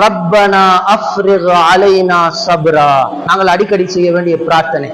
ரப்பனா அஃப்ரிக் அலைனா சப்ரா. நாங்கள் அடிக்கடி செய்ய வேண்டிய பிரார்த்தனை.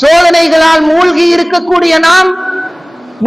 சோதனைகளால் மூழ்கி இருக்கக்கூடிய நாம்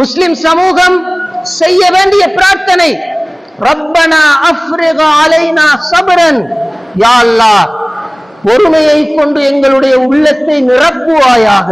முஸ்லிம் சமூகம் செய்ய வேண்டிய பிரார்த்தனை. ரப்பனா அஃப்ரிக அலைனா சபரன். யா அல்லாஹ் பொறுமையை கொண்டு எங்களுடைய உள்ளத்தை நிரப்புவாயாக.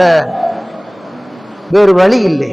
வேறு வழி இல்லை.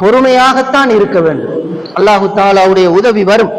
பொறுமையாகத்தான் இருக்க வேண்டும். அல்லாஹு தாலாவுடைய உதவி வரும்.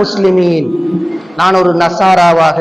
முஸ்லிமீன். நான் ஒரு நசாராவாக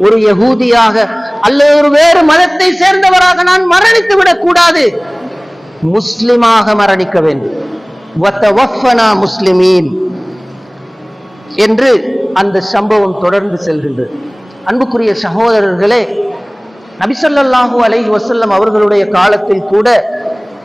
ஒரு யகூதியாக அல்லது ஒரு வேறு மதத்தை சேர்ந்தவராக நான் மரணித்து விடக் கூடாது முஸ்லிமாக மரணிக்க வேண்டும். முஸ்லிமீன் என்று அந்த சம்பவம் தொடர்ந்து செல்கின்றது. அன்புக்குரிய சகோதரர்களே நபிசல்லாஹூ அலை வசல்லம் அவர்களுடைய காலத்தில் கூட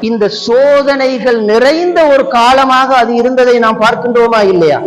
இந்த சோதனைகள் நிறைந்த ஒரு காலமாக அது இருந்ததை நாம் பார்க்கின்றோமா இல்லையா?